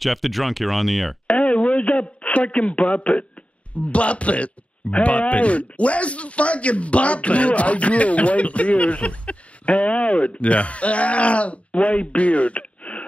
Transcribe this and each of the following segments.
Jeff the drunk, you're on the air. Hey, where's that fucking puppet? Buppet. Hey, Buppet. Howard. Where's the fucking I grew, I Buppet? grew a white beard. Hey, Howard. Yeah. Ah, White beard.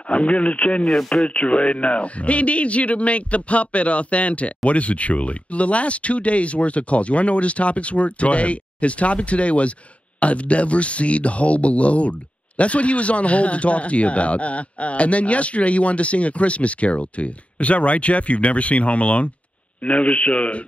I'm going to send you a picture right now. He needs you to make the puppet authentic. What is it, Shuli? the last two days worth of calls. You want to know what his topics were Go today? ahead. His topic today was, "I've never seen Home Alone." That's what he was on hold to talk to you about. And then yesterday he wanted to sing a Christmas carol to you. Is that right, Jeff? You've never seen Home Alone? Never saw it.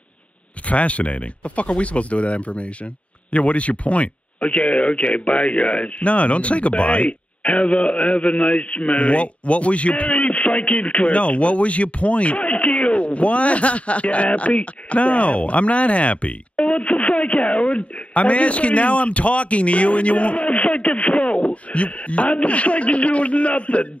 Fascinating. The fuck are we supposed to do with that information? Yeah, what is your point? Okay, okay. Bye, guys. No, don't say goodbye. Hey, have a have a nice Merry. What what was your Merry fucking Christmas. No, what was your point? Fuck you. What? You happy? No, I'm not happy. What the fuck, Howard? I'm Everybody- asking now I'm talking to you and you Down won't my fucking throat. you, you I'm just fucking doing nothing.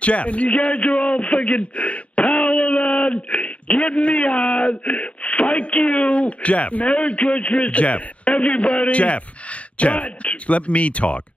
Jeff. And you guys are all fucking piling on, getting me on. Fuck you. Jeff. Merry Christmas, Jeff. everybody. Jeff. Jeff. What? Let me talk.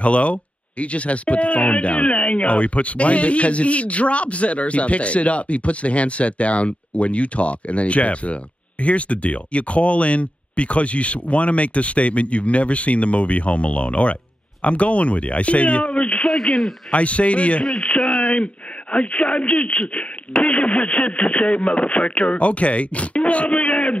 Hello? He just has to put the uh, phone down. Oh, he puts why he, because he it's- drops it or He something. He picks it up. He puts the handset down when you talk, and then he Jeff. picks it up. Here's the deal. You call in because you want to make the statement you've never seen the movie Home Alone. All right. I'm going with you. I say you to you it was fucking I say to you time. I, I'm just digging for shit to say, motherfucker. Okay. You want me to have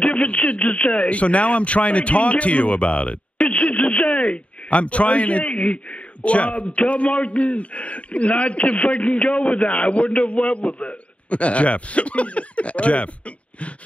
different shit to say? So now I'm trying to talk to you about it. Good shit to say. I'm trying to okay. Jeff. Well, tell Martin not to fucking go with that. I wouldn't have went with it. Jeff. Jeff.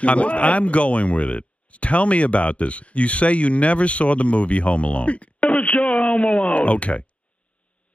I'm I'm going with it. Tell me about this. You say you never saw the movie Home Alone. Never saw Home Alone. Okay.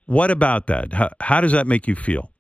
What about that? How, how does that make you feel?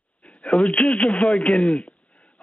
It was just a fucking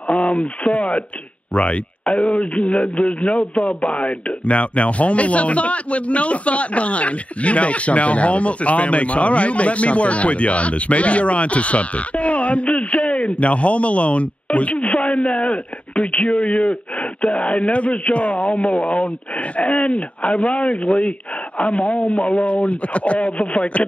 um, thought. Right. I was there's no thought behind it. Now now Home Alone. It's a thought with no thought behind. You now, make something now out Home of it. I'll make model. all right. You make let me work with you on this. Maybe Yeah. you're onto something. No, I'm just saying. Now Home Alone was Don't you find that peculiar that I never saw Home Alone, and ironically, I'm home alone all the fucking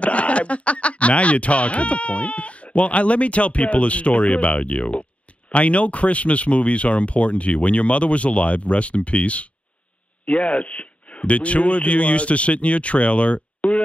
time. now you're talking. That's a point. Well, I, let me tell people a story about you. I know Christmas movies are important to you. When your mother was alive, rest in peace. Yes, The We two used of to you used to sit in your trailer.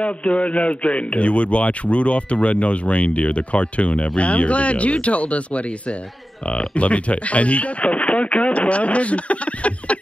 Rudolph the Red-Nosed Reindeer. You would watch Rudolph the Red-Nosed Reindeer, the cartoon, every year. I'm glad together. you told us what he said. Uh, let me tell you. And he Shut the fuck up, Robin.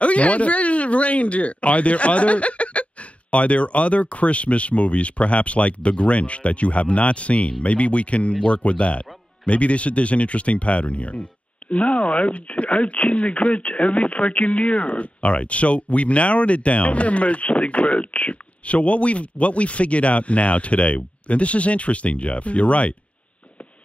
Oh yeah, What a- Red Reindeer. are there other are there other Christmas movies, perhaps like The Grinch, that you have not seen? Maybe we can work with that. Maybe there's there's an interesting pattern here. no, I've I've seen the Grinch every fucking year. All right, so we've narrowed it down. Never missed the Grinch. So what we've what we figured out now today, and this is interesting, Jeff. You're mm-hmm. right.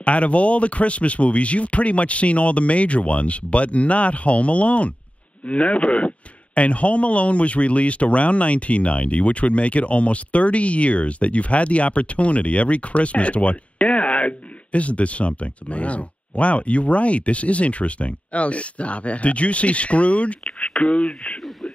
Out of all the Christmas movies, you've pretty much seen all the major ones, but not Home Alone. Never. And Home Alone was released around 1990, which would make it almost 30 years that you've had the opportunity every Christmas to watch. Yeah, Isn't this something? It's amazing. Wow, you're right. This is interesting. Oh, stop it. Did you see Scrooge? Scrooge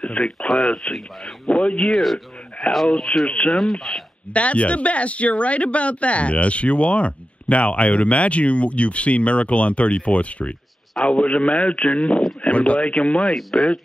is a classic. What year? Alastair Sims? That's Yes. the best. You're right about that. Yes, you are. Now, I would imagine you- you've seen Miracle on 34th Street. I would imagine in about- black and white, bitch.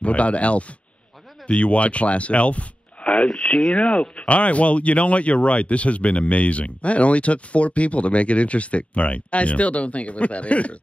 What about Elf? Do you watch classic. Elf? I've seen Elf. All right. Well, you know what? You're right. This has been amazing. It only took four people to make it interesting. All right. I yeah. still don't think it was that interesting.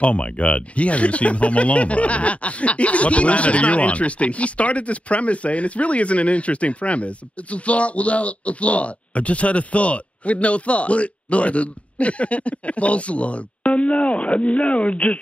Oh my God. He hasn't seen Home Alone. Even What planet are you on? interesting. He started this premise saying it really isn't an interesting premise. It's a thought without a thought. I just had a thought. With no thought. Wait, no, I didn't. False alarm. Oh, no, no, just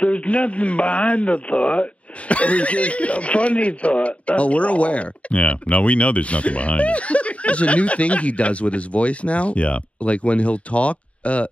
there's nothing behind the thought. It was just a funny thought. That's Oh, we're all. aware. Yeah. No, we know there's nothing behind it. There's a new thing he does with his voice now. Yeah. Like when he'll talk, uh,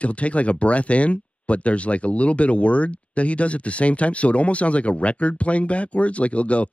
he'll take like a breath in, but there's like a little bit of word that he does at the same time. So it almost sounds like a record playing backwards. Like he'll go,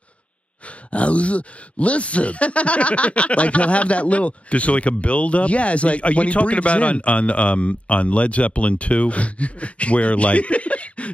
was, listen. like he'll have that little, Just like a build up. yeah, it's like Are you talking about in. on on um on Led Zeppelin 2 where like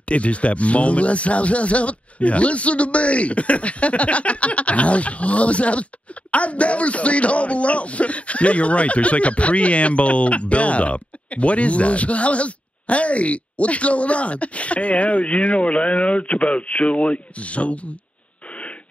it is that moment Listen, Yeah. listen to me. I've never seen Home Alone. Yeah, you're right. There's like a preamble build up. What is that? Hey, what's going on? Hey, Howard, you know what I noticed about Shuli? So,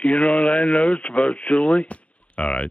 You know what I noticed about Shuli? All right.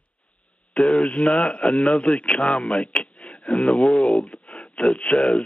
There's not another comic in the world that says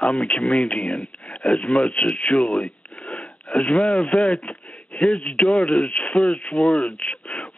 I'm a comedian as much as Shuli. As a matter of fact, his daughter's first words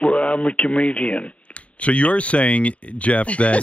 were I'm a comedian. So you're saying, Jeff, that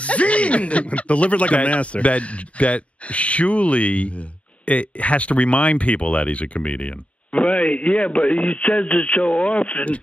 Delivered like a master. that that Shuli it has to remind people that he's a comedian. Right, yeah, but he says it so often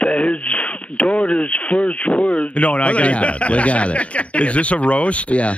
that his daughter's first words, No, no, I got yeah, that. we got it. Is this a roast? Yeah.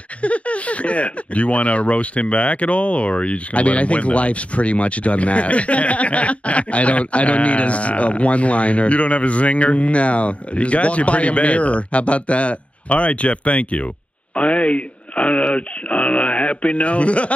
yeah. Do you want to roast him back at all, or are you just I going to mean, let I him think win that? life's pretty much done that. I don't. I don't need a, a ah. one-liner. You don't have a zinger. No, He Just got walk you pretty a bad. mirror. How about that? All right, Jeff. Thank you. Hey, on a, on a happy note,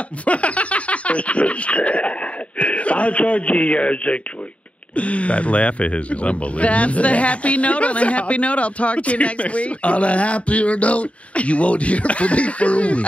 I'll talk to you guys next week. That laugh of his is unbelievable. That's the happy note. On a happy note, I'll talk to you next week. On a happier note, you won't hear from me for a week.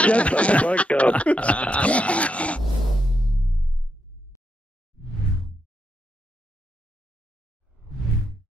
Shut the fuck up.